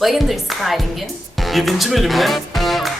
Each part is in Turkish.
Bayındır Styling'in 7. bölümüne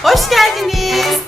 Hoş geldiniz.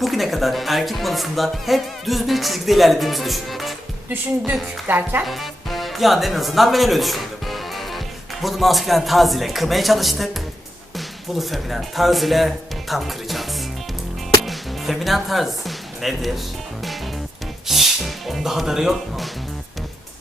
Bugüne kadar erkek manasında hep düz bir çizgide ilerlediğimizi düşündük. Düşündük derken Yani en azından ben öyle düşündüm. Bunu maskülen tarz ile kırmaya çalıştık. Bunu feminen tarz ile tam kıracağız. Feminen tarz nedir? Şşş, onun daha darı yok mu?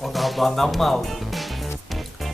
Onu ablandan mı aldın?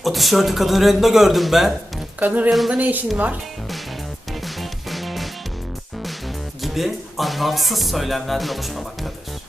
O tişörtü kadın reyonunda gördüm ben. kadın reyonunda ne işin var? gibi anlamsız söylemlerden oluşmamaktadır.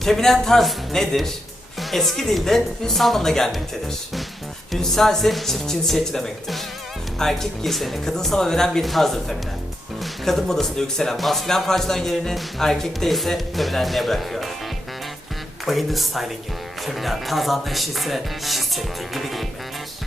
Feminen tarz nedir? Eski dilde hünsel anlamına gelmektedir. Hünsel ise çift cinsiyetçi demektir. Erkek giysilerine kadın hava veren bir tarzdır feminen. Kadın modasında yükselen maskülen parçaların yerini erkekte ise feminenliğe bırakıyor. Bayındır stylingin feminen tarz anlayışı ise hissettiğin gibi giyinmektir.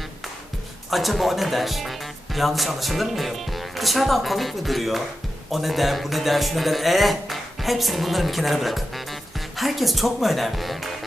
Acaba o ne der? Yanlış anlaşılır mıyım? Dışarıdan komik mi duruyor? O ne der, bu ne der, şu ne der, eh! Hepsini bunların bir kenara bırakın. Herkes çok mu önemli?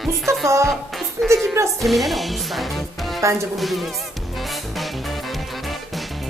Mustafa üstündeki biraz feminen olmuş sanki. Bence bunu bilmeyiz.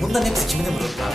Bunların hepsi kimin umurunda?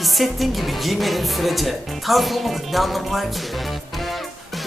Hissettiğin gibi giymediğin sürece tarz olmanın ne anlamı var ki?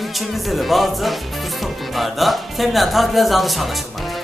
Ülkemizde ve bazı üst toplumlarda feminen tarz biraz yanlış anlaşılmaktadır.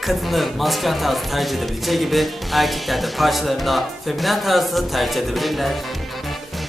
Kadınların maskülen tarzı tercih edebileceği gibi erkekler de parçalarında feminen tarzı tercih edebilirler.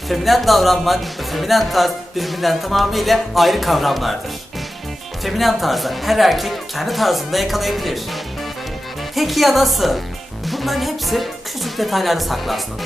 Feminen davranmak ve feminen tarz birbirinden tamamıyla ayrı kavramlardır. Feminen tarzı her erkek kendi tarzında yakalayabilir. Peki ya nasıl? Bunların hepsi küçük detaylarda saklı aslında.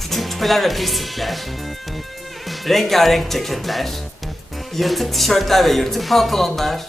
Küçük küpeler ve piercingler, rengarenk ceketler, yırtık tişörtler ve yırtık pantolonlar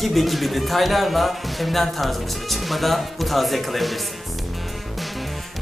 gibi gibi detaylarla feminen tarzın dışına çıkmadan bu tarzı yakalayabilirsiniz.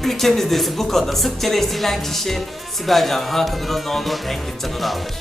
Ülkemizde ise bu konuda sıkça eleştirilen kişi Sibel Can Hakan Uranoğlu Engin Can Ural'dır.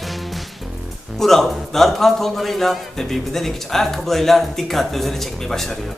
Ural, dar pantolonlarıyla ve birbirinden ilginç ayakkabılarıyla dikkatle üzerine çekmeyi başarıyor.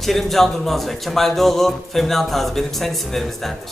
Kerim Can Durmaz ve Kemal Doğulu feminen tarzı benimseyen isimlerimizdendir.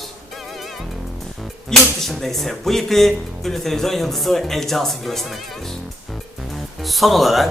Yurt dışında ise bu ipi ünlü televizyon yıldızı El Johnson göstermektedir. Son olarak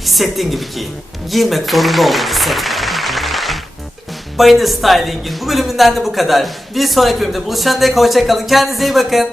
hissettiğin gibi ki giymek zorunda olduğunu hissetme. Bayındır Styling'in bu bölümünden de bu kadar. Bir sonraki bölümde buluşan dek hoşçakalın. Kendinize iyi bakın.